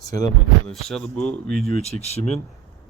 Selam arkadaşlar. Bu video çekişimin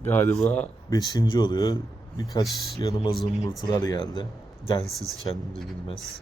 galiba 5. oluyor. Birkaç yanıma zımbırtılar geldi. Densiz kendini bilmez.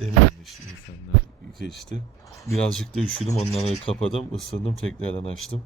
Dememiş insanlar geçti. Birazcık da üşüdüm onları kapadım. ısındım tekrardan açtım.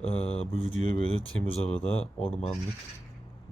Ee, bu videoyu böyle temiz havada ormanlık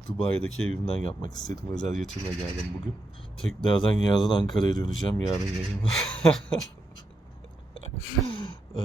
Dubai'deki evimden yapmak istedim. Özel yetimle geldim bugün. Tekrardan yarın Ankara'ya döneceğim. Yarın yayın var. Ee,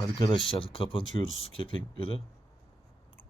Arkadaşlar kapatıyoruz kepenkleri.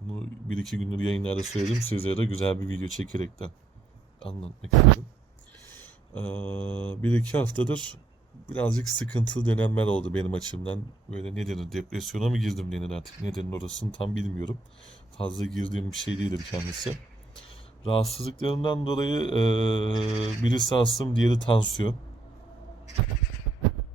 Bunu bir iki gündür yayınlarda söyledim. Sizlere de güzel bir video çekerekten anlatmak istedim. Ee, bir iki haftadır birazcık sıkıntılı dönemler oldu benim açımdan. Böyle ne denir depresyona mı girdim denir artık ne denir orasını tam bilmiyorum. Fazla girdiğim bir şey değildir kendisi. Rahatsızlıklarımdan dolayı ee, birisi astım diğeri tansiyon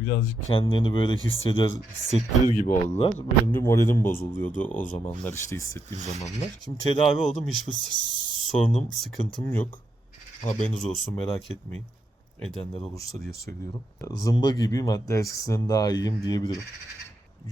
birazcık kendilerini böyle hisseder, hissettirir gibi oldular. Benim de moralim bozuluyordu o zamanlar işte hissettiğim zamanlar. Şimdi tedavi oldum. Hiçbir sorunum, sıkıntım yok. Haberiniz olsun merak etmeyin. Edenler olursa diye söylüyorum. Zımba gibiyim hatta eskisinden daha iyiyim diyebilirim.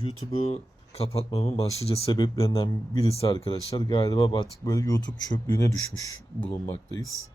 YouTube'u kapatmamın başlıca sebeplerinden birisi arkadaşlar galiba artık böyle YouTube çöplüğüne düşmüş bulunmaktayız.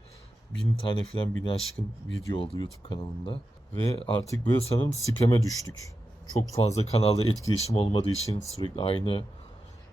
Bin tane falan bin aşkın video oldu YouTube kanalımda. Ve artık böyle sanırım spam'e düştük. Çok fazla kanalda etkileşim olmadığı için sürekli aynı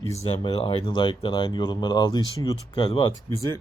izlenmeler, aynı like'lar, aynı yorumlar aldığı için YouTube galiba artık bizi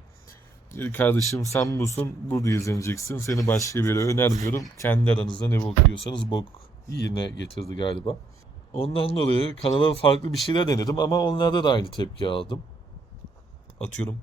"E, kardeşim sen busun, burada izleneceksin. Seni başka bir yere önermiyorum. Kendi aranızda ne bok yiyorsanız bok yine getirdi galiba. Ondan dolayı kanala farklı bir şeyler denedim ama onlarda da aynı tepki aldım. Atıyorum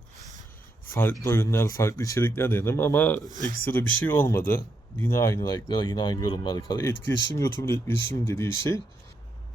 farklı oyunlar, farklı içerikler denedim ama ekstra bir şey olmadı. Yine aynı like'lar, yine aynı yorumlar kaldı. Etkileşim, YouTube'un etkileşim dediği şey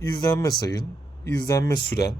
izlenme sayın, izlenme süren,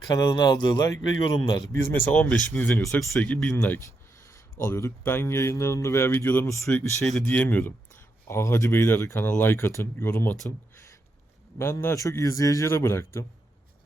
kanalın aldığı like ve yorumlar. Biz mesela 15 bin izleniyorsak sürekli 1000 like alıyorduk. Ben yayınlarımı veya videolarımı sürekli şey de diyemiyordum. Aa hadi beyler kanala like atın, yorum atın. Ben daha çok izleyicilere bıraktım.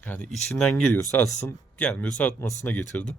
Yani içinden geliyorsa atsın, gelmiyorsa atmasına getirdim.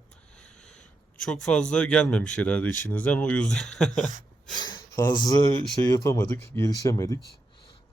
Çok fazla gelmemiş herhalde içinizden o yüzden fazla şey yapamadık, gelişemedik.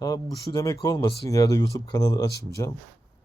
Ha bu şu demek olmasın ileride YouTube kanalı açmayacağım.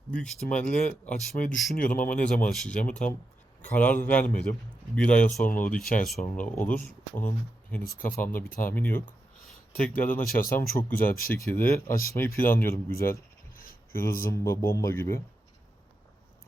Büyük ihtimalle açmayı düşünüyorum ama ne zaman açacağımı tam karar vermedim. Bir ay sonra olur, iki ay sonra olur. Onun henüz kafamda bir tahmini yok. Tekrardan açarsam çok güzel bir şekilde açmayı planlıyorum güzel. Şöyle zımba bomba gibi.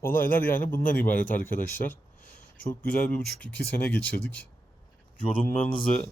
Olaylar yani bundan ibaret arkadaşlar. Çok güzel bir buçuk iki sene geçirdik. Yorumlarınızı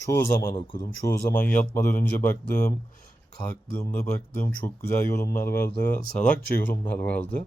çoğu zaman okudum. Çoğu zaman yatmadan önce baktım. Kalktığımda baktım. Çok güzel yorumlar vardı. Salakça yorumlar vardı.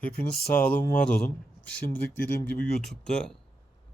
Hepiniz sağ olun, var olun. Şimdilik dediğim gibi YouTube'da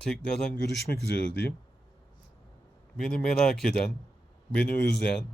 tekrardan görüşmek üzere diyeyim. Beni merak eden, beni özleyen,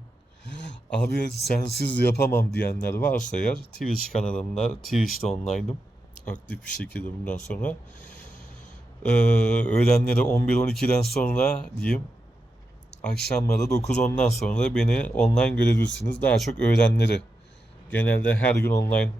abi sensiz yapamam diyenler varsa eğer Twitch kanalımda, Twitch'te online'ım. Aktif bir şekilde bundan sonra. Ee, öğlenleri 11-12'den sonra diyeyim. Akşamları 9-10'dan sonra beni online görebilirsiniz. Daha çok öğlenleri. Genelde her gün online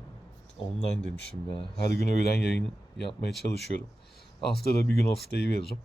online demişim ya. Her gün öğlen yayın yapmaya çalışıyorum. Haftada bir gün off day veririm.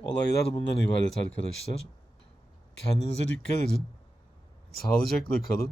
Olaylar bundan ibaret arkadaşlar. Kendinize dikkat edin. Sağlıcakla kalın.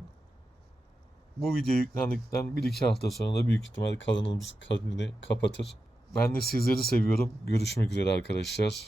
Bu video yüklendikten 1-2 hafta sonra da büyük ihtimal kanalımız kendini kapatır. Ben de sizleri seviyorum. Görüşmek üzere arkadaşlar.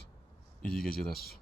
İyi geceler.